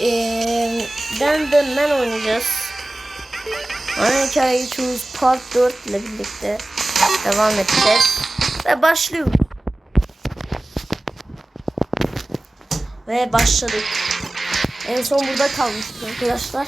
Ben de men oynayacağız. Ana hikayeyi Choose Part 4 ile birlikte devam edeceğiz. Ve başlıyoruz. Ve başladık. En son burada kalmıştık arkadaşlar.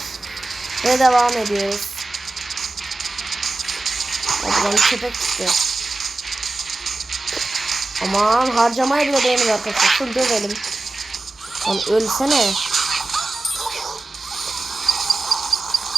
Ve devam ediyoruz. Hadi ben köpek çıkıyor. Aman harcamaya bile değmez arkadaşlar. Şunu dövelim. Lan ölsene.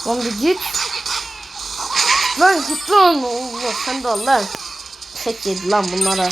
Lan git. Lan git lan. Allah sen de al lan. Tek yedi lan bunlara.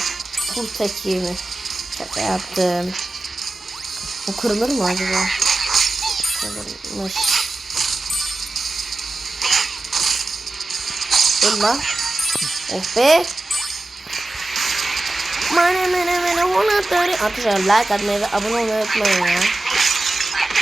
Kul tek mi? Şaka yaptım. Bu kırılır mı acaba? Kırılmış. Dur lan. Oh be. Mane mene mene ona tari. Arkadaşlar like atmayı ve abone olmayı unutmayın ya.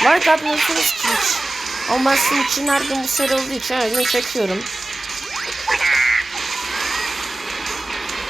Like atmıyorsunuz ki. Ama ben sizin için her gün bu seri olduğu için her gün çekiyorum.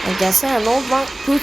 Ya gelsene ne oldu lan? Göt.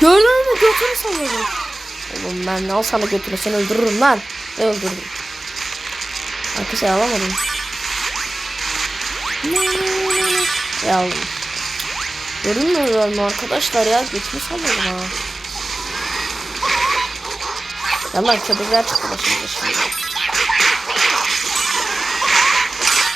Gördün mü? Götünü sanıyordum. Oğlum ben ne olsam da götünü seni öldürürüm lan. Ve öldürdüm. Arkadaşlar alamadım. Ya oğlum. Görünmüyor mu arkadaşlar ya? Götümü sanıyorum ha. Yalan köpekler çıktı başımıza şimdi.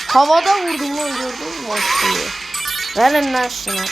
Havada vurdum lan gördün mü şeyi? Verin lan şunu.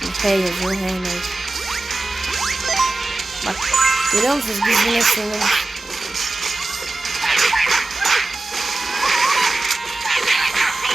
Şimdi H yazıyor H neyse. Bak görüyor musunuz biz yine senin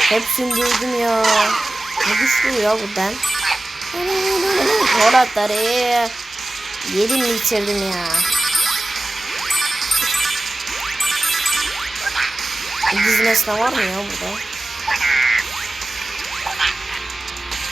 Hepsini dövdüm ya. Ne güçlü ya bu ben. Polatları yedim mi içirdim ya. Dizmesine var mı ya burada?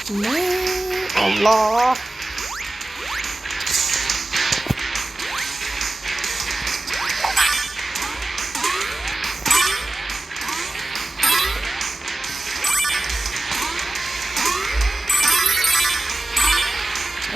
Ne? Allah.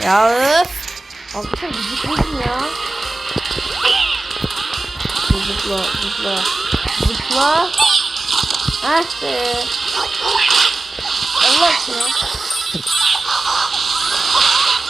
Ya öf. Arkadaşlar zıplayın ya. Zıpla zıpla. Zıpla. Ah be. Allah aşkına.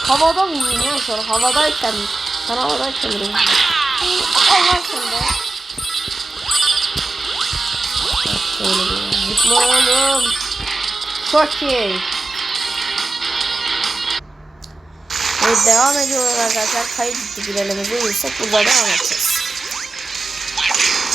Havada vurayım ya sonra havadayken. Sen havadayken vurayım. Allah aşkına. Bir zıpla oğlum. Çok iyi. Evet devam ediyoruz arkadaşlar. Kayıt girelim. Değilsek burada devam edeceğiz.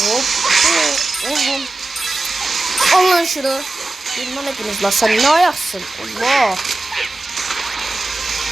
Hop. Oğlum. Al lan şunu. Bilmem hepiniz la sen ne ayaksın? Allah.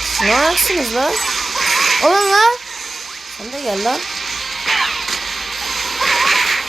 Siz ne ayaksınız lan? Alın lan. Sen de gel lan.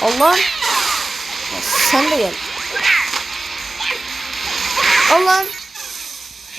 Allah. Sen de gel. Al lan.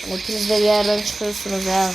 Hepiniz de bir yerden çıkıyorsunuz ya.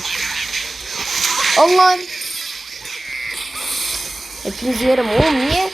Allah'ım. Hepiniz yerim. Oğlum niye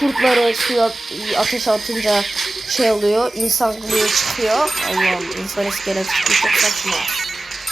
kurtları suya ateş atınca şey oluyor? İnsan kılıyor çıkıyor. Allah'ım insan iskelet çıkıyor. Çok saçma.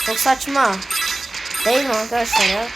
Çok saçma. Değil mi arkadaşlar ya?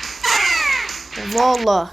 Valla.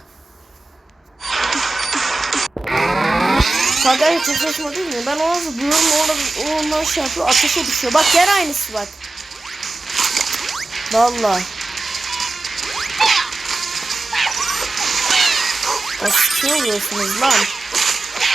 Arkadaşlar çok saçma değil mi? Ben ona zıplıyorum. Orada ondan şey yapıyor. Ateşe düşüyor. Bak gene aynısı bak. Valla. Nasıl oluyorsunuz lan?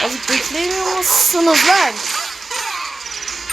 Azıcık beklemiyor musunuz lan?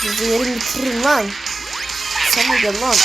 Bizi yerim bitiririm lan. Sen de gel lan.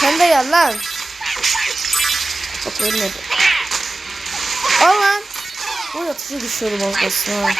Sen de gel lan. Bak ölmedi. Al lan. O yatışa düşüyorum arkasına.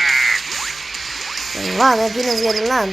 Lan hepiniz gelin lan.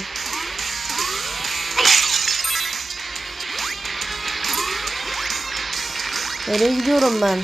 Nereye gidiyorum ben?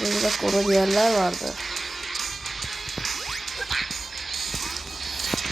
Bir dakika orada yerler vardı.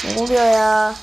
Ne oluyor ya?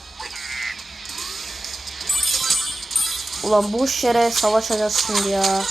Ulan boş yere savaşacağız şimdi ya.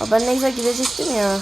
Aa, ben ne güzel gidecektim ya.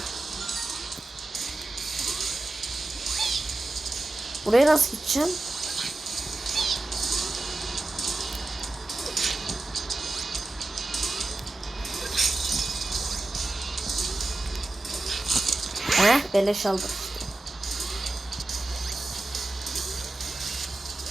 Buraya nasıl gideceğim? He beleş aldık.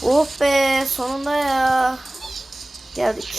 Oh be sonunda ya. Geldik.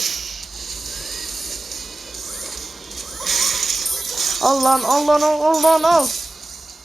Al lan al lan al al lan al.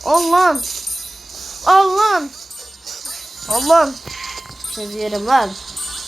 Al lan. Al lan. Al lan. Sizi yerim lan.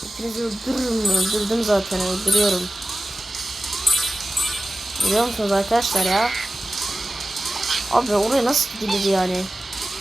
Hepinizi öldürürüm. Öldürdüm zaten öldürüyorum. Biliyor musunuz arkadaşlar ya? Abi oraya nasıl gidilir yani?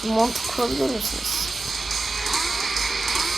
Bir mantık kurabilir misiniz?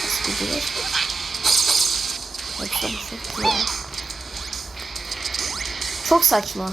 Nasıl gidilir? Çok saçma.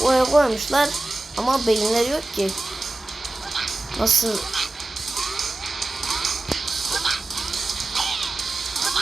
Oraya koymuşlar ama beyinleri yok ki. Nasıl?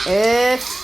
Öf.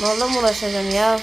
Mı ulaşacağım ya?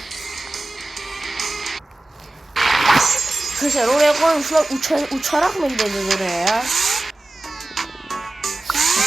Arkadaşlar oraya koymuşlar uça, uçarak mı gideceğiz oraya ya?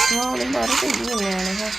Şunu alayım bari de yiyeyim yani. Ha.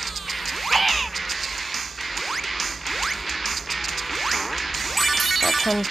Zaten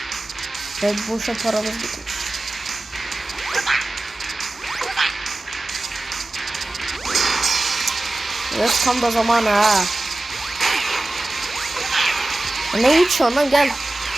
ve boşa paramız bitmiş. Evet tam da zamanı ha. Ne uçuyorsun lan gel.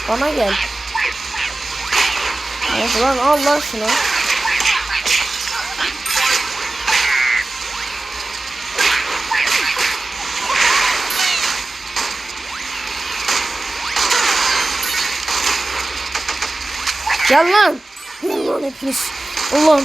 Bana gel. Evet lan al lan şunu. Gel lan. Gel lan hepiniz. Ulan.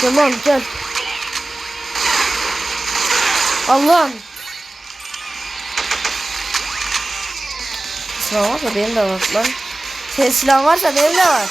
Gel lan gel. Allah'ım. Silah varsa benim de var lan. Senin silahın varsa benim de var.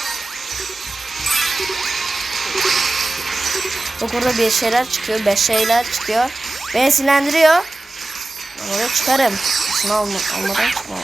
Bak orada bir şeyler çıkıyor. Beş şeyler çıkıyor. Beni sinirlendiriyor. Ben oraya çıkarım. Şunu alma, almadan çıkmam.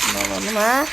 Şunu alalım ha.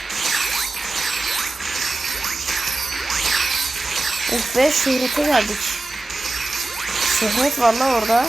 Of be şöhrete geldik. Şöhret var lan orada.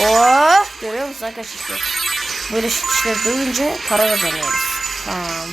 Oh görüyor musun arkadaşlar? Böyle işler duyunca para kazanıyoruz. Tamam.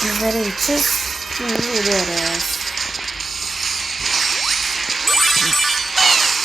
Şimdi nereye gideceğiz? Şimdi gidiyoruz.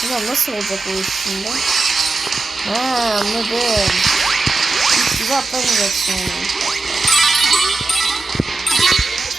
Ulan nasıl olacak o iş şimdi? Ha anladım. İlk gibi atlamayacaksın.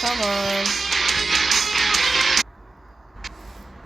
Tamam.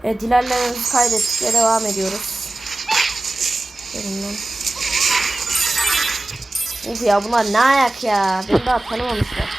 Evet ilerlememizi kaydettik ve devam ediyoruz. Lan. Uf ya bunlar ne ayak ya. Beni daha tanımamışlar.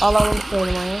Alalım elmayı.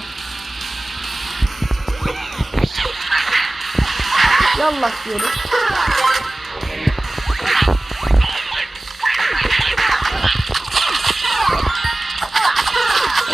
Yallah diyoruz.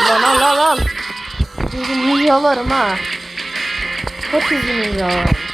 Lan al al al. Sizi milyalarım ha. Hepinizi milyalarım. Ya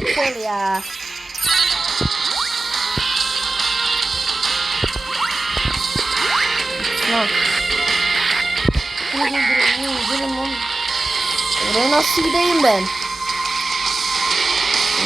kol ya. Oraya nasıl gideyim ben?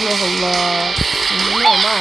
Allah Allah. Bilmiyorum ha.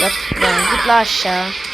Yat lan git lan aşağı.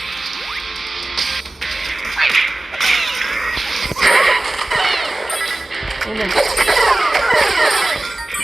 Oğlum.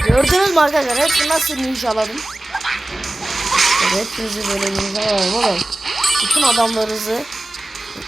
Gördünüz mü arkadaşlar? Hepsini nasıl ninjaladım? Evet, hepinizi böyle ninjaladım oğlum. Bütün adamlarınızı.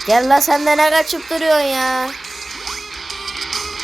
Gel lan sen de ne kaçıp duruyorsun ya?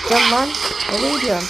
Gel lan. Nereye gidiyorsun?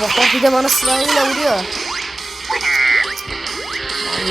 Bak bak bir de bana silahıyla vuruyor.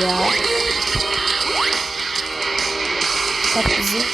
Ya. Kat bizi.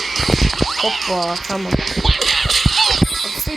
Hoppa tamam.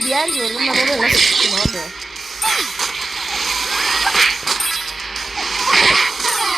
İşte bir yer diyorum ben oraya nasıl çıktım abi?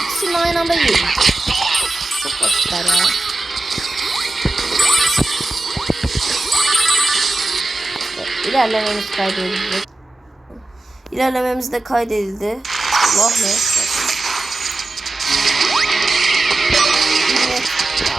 İkisini aynı anda yiyelim. Çok basitler ya. İlerlememiz kaydedildi. İlerlememiz de kaydedildi. Allah ne? Ya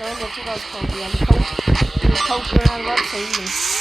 Benim de çok az kaldı yani. Tavuk, tavuk döner varsa yiyeyim.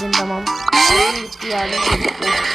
Benim tamam. Ayım gitti yani.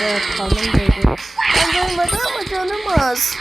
Evet karnım doydu. Ben doymadım ama canım az.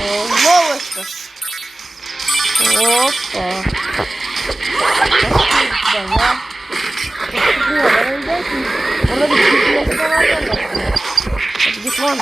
Allah ekber. Hoppa. Nasıl ya? Ya ben ki. Orada bir kürtüleşme var ya. Hadi git lan.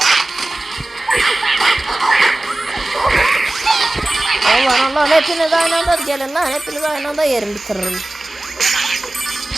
Allah Allah hepiniz aynı anda gelin lan hepiniz aynı anda yerim bitiririm.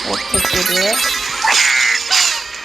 Hop yedi.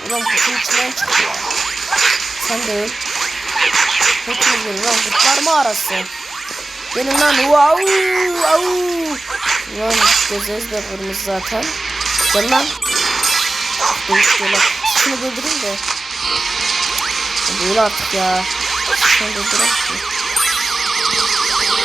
Ulan kutunun içinden çıkıyor. Sen de öl. Hepiniz ölün lan kurtlar mağarası. Gelin lan wow wow. Lan gözünüz de kırmızı zaten. Gel lan. Değişiyorlar. Şunu öldüreyim de. Böyle artık ya. Şunu öldüreyim.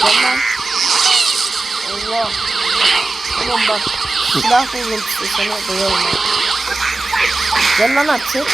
Gel lan. Allah. Oğlum bak. Silah buldum size sana duyuyorum. Gel lan artık.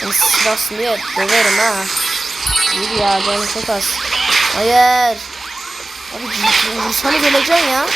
Seni silahsın diye döverim ha. Yürü ya canım çok az. Hayır. Abi vursana geleceksin ya.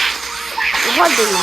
Bu haldeyim.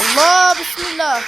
Allah bismillah.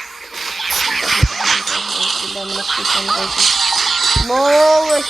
Bismillahirrahmanirrahim. No.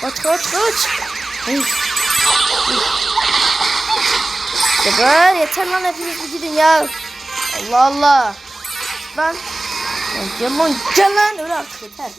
Kaç kaç kaç. Üf. Yeter yeter lan hepiniz bir gidin ya. Allah Allah. Lan. Gel lan gel lan öyle artık yeter.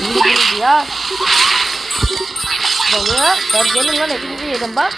Değildi ya. Balığa ben gelin lan hepinizi yedim bak.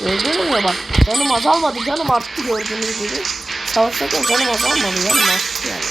Gördünüz mü bak. Canım azalmadı canım arttı gördüğünüz gibi. Savaşırken canım azalmadı canım arttı yani.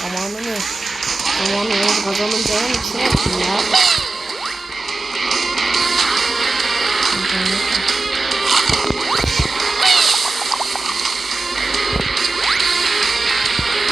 Zamanını Zamanı oldu kazanım canım yaptım ya.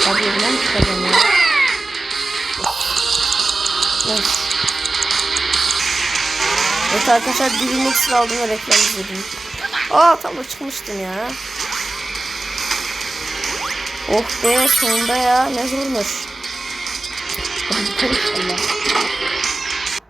Hadi yerinden çıkacağım ya. Evet. Evet arkadaşlar bir mixer aldım ve reklam izledim. Aa tam da çıkmıştım ya. Oh be sonunda ya ne zormuş. Hadi gidelim inşallah.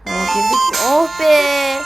Aa, girdik. Oh be.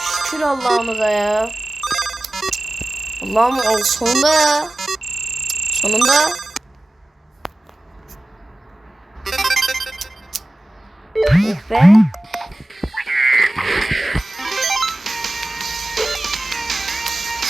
Şükür Allah'ımıza ya. Allah'ım sonunda ya. Sonunda. Be.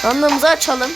Sandığımızı açalım.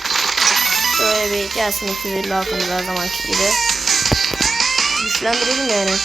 Şöyle bir gelsin 250 altımız her zamanki gibi. Güçlendirelim yani.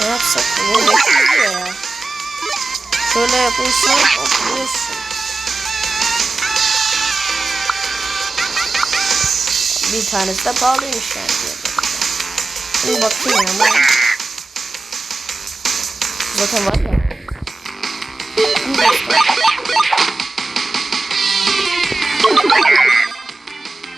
Ne yapsak? Ne bekliyor ya? Şöyle yapılsa hopluyorsun. Bir tanesi de pahalıymış yani. Şimdi bakayım ama. Zaten var ya. Şimdi bak.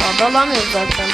Daha dalamıyoruz zaten.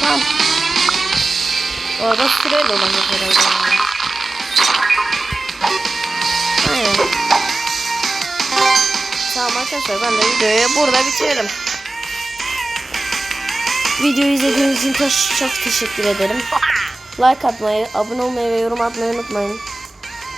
Tamam. Orada süreyle olacak herhalde. Aynen. Tamam arkadaşlar ben de videoyu burada bitirelim. Videoyu izlediğiniz için çok, teşekkür ederim. Like atmayı, abone olmayı ve yorum atmayı unutmayın.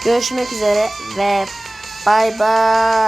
Görüşmek üzere ve bay bay.